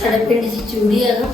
ਸਾਡੇ ਪਿੰਡ 'ਚ ਚੂੜੀ ਹੈਗਾ,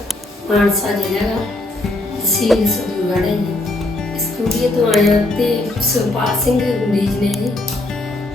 ਮਾਨਸਾ ਜ਼ਿਲ੍ਹਾ ਹੈਗਾ, ਤਹਿਸੀਲ ਸਤੂਗੜ੍ਹ ਹੈ ਜੀ। ਸਟੂਡੀਓ ਤੋਂ ਆਇਆ ਤੇ ਸੁਪਾਲ ਸਿੰਘ ਮਰੀਜ਼ ਨੇ ਜੀ,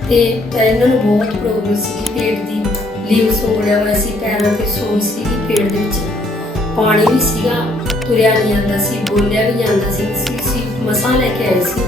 ਤੇ ਇਹਨਾਂ ਨੂੰ ਬਹੁਤ ਪ੍ਰੋਬਲਮ ਸੀ ਪੇਟ ਦੀ ਲੀਵਰ ਸੋੜਿਆ ਹੋਇਆ ਸੀ, ਪੈਰਾਂ ਤੇ ਸੋਜ ਸੀ ਪੇਟ ਦੇ ਵਿੱਚ। ਪਾਣੀ ਵੀ ਸੀਗਾ, ਤੁਰਿਆ ਨਹੀਂ ਜਾਂਦਾ ਸੀ, ਬੋਲਿਆ ਵੀ ਜਾਂਦਾ ਸੀ। ਸੀ ਸੀ, ਮਸਾਂ ਲੈ ਕੇ ਆਏ ਸੀ।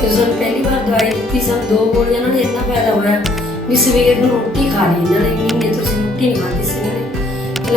ਤੇ ਸਾਨੂੰ ਪਹਿਲੀ ਵਾਰ ਦਵਾਈ ਦਿੱਤੀ ਸਨ ਦੋ ਗੋਲੀਆਂ ਨਾਲ ਇੰਨਾ ਫਾਇਦਾ ਹੋਇਆ ਵੀ ਸਵੇਰ ਨੂੰ ਰੋਟੀ ਖਾ ਲਈ ਇਹਨਾਂ ਨੇ, ਮਹੀਨੇ ਤੋਂ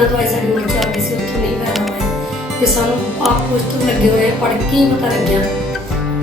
ਨੇ ਪਹਿਲਾਂ ਦਵਾਈ ਸਾਡੀ ਹੋਰ ਚੱਲਦੀ ਸੀ ਉੱਥੋਂ ਨਹੀਂ ਫਾਇਦਾ ਹੋਇਆ ਤੇ ਸਾਨੂੰ ਆਪ ਕੁਝ ਤੋਂ ਲੱਗੇ ਹੋਏ ਪੜ ਕੇ ਹੀ ਪਤਾ ਲੱਗਿਆ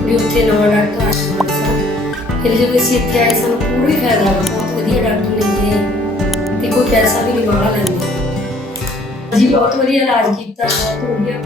ਵੀ ਉੱਥੇ ਨਵਾਂ ਡਾਕਟਰ ਆਸ਼ਮਾਨ ਸਾਹਿਬ ਫਿਰ ਜਦੋਂ ਅਸੀਂ ਇੱਥੇ ਆਏ, ਸਾਨੂੰ ਪੂਰਾ ਹੀ ਫਾਇਦਾ ਹੋਇਆ, ਬਹੁਤ ਵਧੀਆ ਡਾਕਟਰ ਨੇ ਜੀ ਤੇ ਕੋਈ ਪੈਸਾ ਵੀ ਨਹੀਂ ਮਾੜਾ ਲੈਂਦੇ। ਜੀ, ਬਹੁਤ ਵਧੀਆ ਇਲਾਜ ਕੀਤਾ, ਬਹੁਤ ਵਧੀਆ।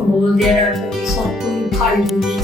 ਬੋਲਦੇ ਆ ਡਾਕਟਰ ਸਭ ਕੋਈ ਖਾਲੀ ਦਿੰਦੇ